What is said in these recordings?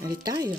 Вітаю!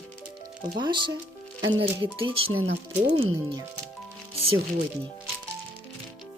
Ваше енергетичне наповнення сьогодні.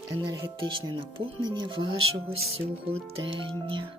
Енергетичне наповнення вашого сьогодення.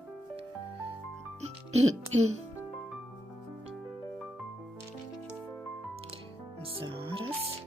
Зараз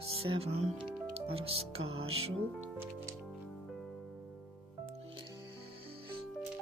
все вам розкажу.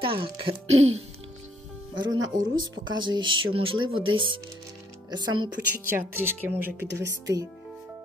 Так, руна Урус показує, що, можливо, десь самопочуття трішки може підвести,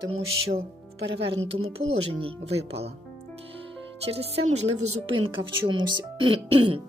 тому що в перевернутому положенні випала. Через це, можливо, зупинка в чомусь,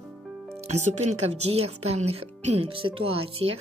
зупинка в діях в певних ситуаціях.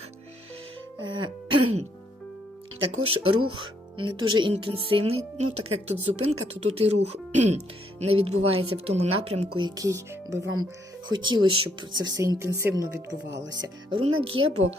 Е, Також рух не дуже інтенсивний. Ну, так як тут зупинка, то тут і рух не відбувається в тому напрямку, який би вам хотілося, щоб це все інтенсивно відбувалося. Руна Гебо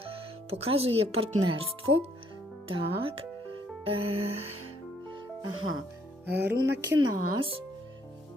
показує партнерство. Так. Е, ага. Руна Кенас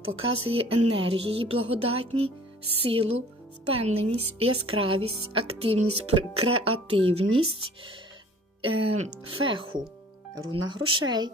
показує енергії благодатні, силу, впевненість, яскравість, активність, креативність, е, феху, руна грошей,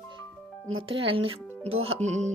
матеріальних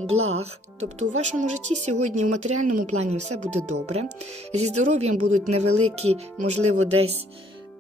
благ. Тобто у вашому житті сьогодні в матеріальному плані все буде добре. Зі здоров'ям будуть невеликі, можливо, десь,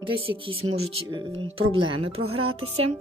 десь якісь можуть е, проблеми програтися.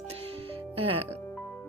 Е,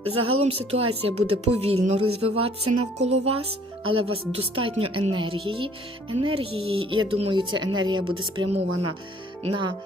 Загалом ситуація буде повільно розвиватися навколо вас, але у вас достатньо енергії. Енергії, я думаю, ця енергія буде спрямована на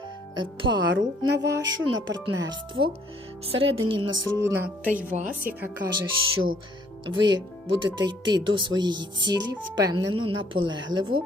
пару на вашу, на партнерство. Всередині нас руна Тайвас, яка каже, що ви будете йти до своєї цілі впевнено, наполегливо,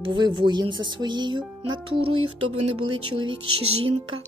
бо ви воїн за своєю натурою, хто б ви не були чоловік чи жінка.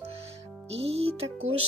І також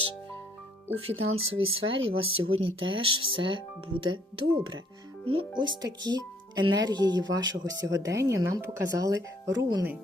у фінансовій сфері у вас сьогодні теж все буде добре. Ну, ось такі енергії вашого сьогодення нам показали руни.